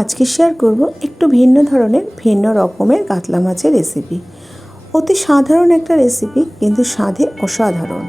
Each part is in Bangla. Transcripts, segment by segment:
আজকে শেয়ার করব একটু ভিন্ন ধরনের, ভিন্ন রকমের কাতলা মাছের রেসিপি অতি সাধারণ একটা রেসিপি কিন্তু স্বাদে অসাধারণ।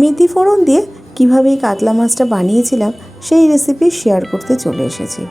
মেথি ফোড়ন দিয়ে কীভাবে এই কাতলা মাছটা বানিয়েছিলাম, সেই রেসিপি শেয়ার করতে চলে এসেছি।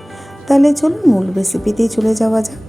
তাহলে চলুন মূল রেসিপিতেই চলে যাওয়া যাক।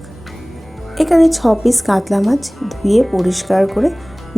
এখানে ছ পিস কাতলা মাছ ধুয়ে পরিষ্কার করে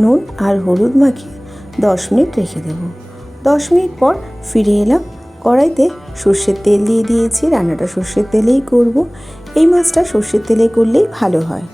নুন আর হলুদ মাখিয়ে দশ মিনিট রেখে দেবো। দশ মিনিট পর ফিরে এলাম কড়াইতে সর্ষের তেল দিয়ে দিয়েছি, রান্নাটা সর্ষের তেলেই করব। এই মাছটা সর্ষের তেলে করলেই ভালো হয়।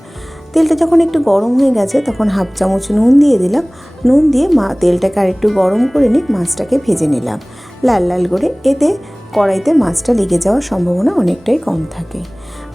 তেলটা যখন একটু গরম হয়ে গেছে, তখন হাফ চামচ নুন দিয়ে দিলাম। নুন দিয়ে মা, তেলটাকে আর একটু গরম করে নিয়ে মাছটাকে ভেজে নিলাম। লাল লাল করে। এতে কড়াইতে মাছটা লেগে যাওয়ার সম্ভাবনা অনেকটাই কম থাকে।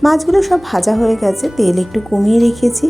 মাছগুলো সব ভাজা হয়ে গেছে। তেল একটু কমিয়ে রেখেছি।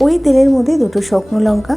ওই তেলের মধ্যে দুটো শুকনো লঙ্কা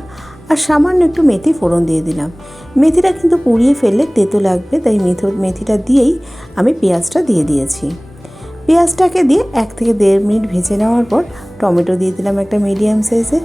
আর সামান্য একটু মেথি ফোড়ন দিয়ে দিলাম। মেথিটা কিন্তু পুড়িয়ে ফেললে তেতো লাগবে, তাই মেথর মেথিটা দিয়েই আমি পেঁয়াজটা দিয়ে দিয়েছি। পেঁয়াজটাকে দিয়ে এক থেকে দেড় মিনিট ভেজে নেওয়ার পর টমেটো দিয়ে দিলাম একটা মিডিয়াম সাইজে,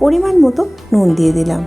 পরিমাণ মতো নুন দিয়ে দিলাম।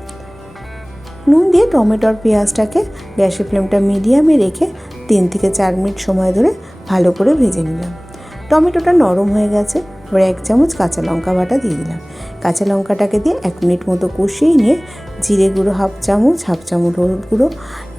নুন দিয়ে টমেটো আর পেঁয়াজটাকে গ্যাসের ফ্লেমটা মিডিয়ামে রেখে তিন থেকে চার মিনিট সময় ধরে ভালো করে ভেজে নিলাম। টমেটোটা নরম হয়ে গেছে এবার এক চামচ কাঁচা লঙ্কা বাটা দিয়ে দিলাম। কাঁচা লঙ্কাটাকে দিয়ে এক মিনিট মতো কষিয়ে নিয়ে জিরে গুঁড়ো হাফ চামচ হাফ চামচ হলুদ গুঁড়ো,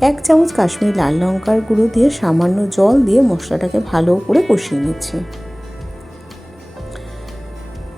এক চামচ কাশ্মীরি লাল লঙ্কার গুঁড়ো দিয়ে সামান্য জল দিয়ে মশলাটাকে ভালো করে কষিয়ে নিচ্ছি।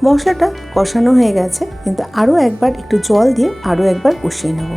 মশলাটা কষানো হয়ে গেছে, কিন্তু আরও একবার একটু জল দিয়ে আরও একবার কষিয়ে নেব।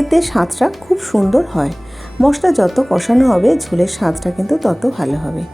এতে স্বাদটা খুব সুন্দর হয়। মশলা যত কষানো হবে, ঝোলের স্বাদটা কিন্তু তত ভালো হবে।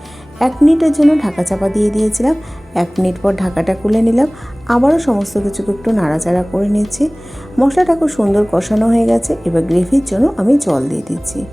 এক মিনিটের জন্য ঢাকা চাপা দিয়ে দিয়েছিলাম। এক মিনিট পর ঢাকাটা খুলে নিলাম। আবারও সমস্ত কিছুকে একটু নাড়াচাড়া করে নিচ্ছি। মশলাটা খুব সুন্দর কষানো হয়ে গেছে। এবার গ্রেভির জন্য আমি জল দিয়ে দিচ্ছি।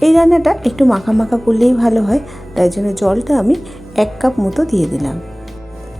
এই রান্নাটা একটু মাখা মাখা করলেই ভালো হয়। তাই জন্য জলটা আমি এক কাপ মতো দিয়ে দিলাম।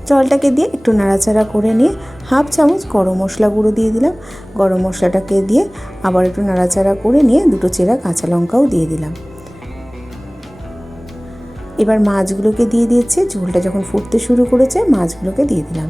জলটাকে দিয়ে একটু নাড়াচাড়া করে নিয়ে হাফ চামচ গরম মশলা গুঁড়ো দিয়ে দিলাম। গরম মশলাটাকে দিয়ে আবার একটু নাড়াচাড়া করে নিয়ে দুটো চেরা কাঁচা লঙ্কাও দিয়ে দিলাম। এবার মাছগুলোকে দিয়ে দিয়েছে। ঝোলটা যখন ফুটতে শুরু করেছে, মাছগুলোকে দিয়ে দিলাম।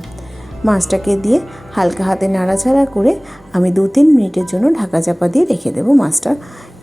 মাছটাকে দিয়ে হালকা হাতে নাড়াচাড়া করে আমি দু তিন মিনিটের জন্য ঢাকা চাপা দিয়ে রেখে দেবো মাছটা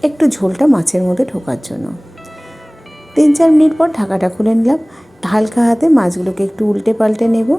একটু ঝোলটা মাছের মধ্যে ঢোকার জন্য। তিন চার মিনিট পর ঢাকাটা খুলে নিলাম। হালকা হাতে মাছগুলোকে একটু উল্টে পাল্টে নেব।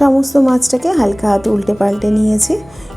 সমস্ত মাছটাকে হালকা হাতে উল্টে পাল্টে নিয়েছি।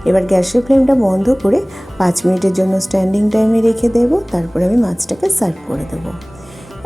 এবার গ্যাসের ফ্লেমটা বন্ধ করে পাঁচ মিনিটের জন্য স্ট্যান্ডিং টাইমে রেখে দেবো, তারপরে আমি মাছটাকে সার্ভ করে দেবো।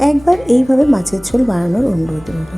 একবার এইভাবে মাছের ঝোল বানানোর অনুরোধ রইল।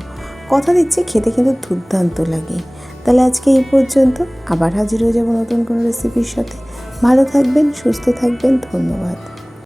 কথা দিচ্ছে, খেতে কিন্তু দুর্দান্ত লাগে। তাহলে আজকে এই পর্যন্ত, আবার হাজির হয়ে যাব নতুন কোনো রেসিপির সাথে। ভালো থাকবেন, সুস্থ থাকবেন, ধন্যবাদ।